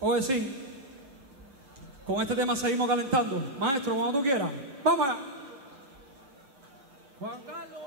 o decir, con este tema seguimos calentando. Maestro, cuando tú quieras. Vamos. Juan Carlos.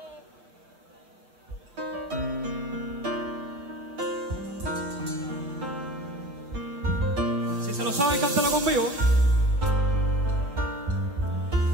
Si se lo saben, cántalo conmigo.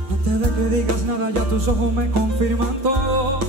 Antes de que digas nada, ya tus ojos me confirman todo.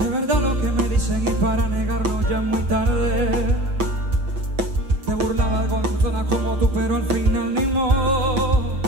Es verdad lo que me dicen y para negarlo ya es muy tarde como tú, pero al final ni modo.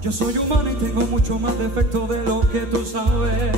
Yo soy humano y tengo mucho más defecto de lo que tú sabes.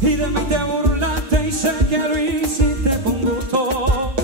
Y de mí te burlaste y sé que lo hiciste con gusto.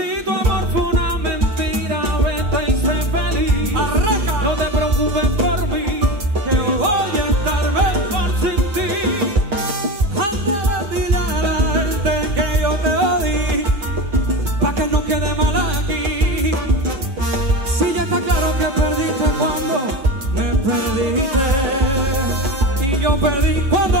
lo perdí cuando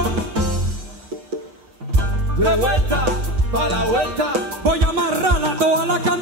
vuelta, a la vuelta, voy a amarrarla toda la cara.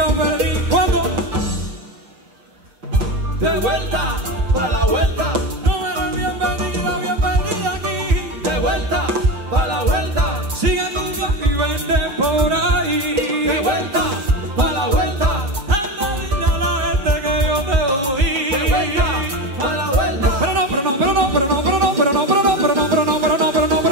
yo de vuelta para la vuelta. No me volví a perder, aquí. De vuelta para la vuelta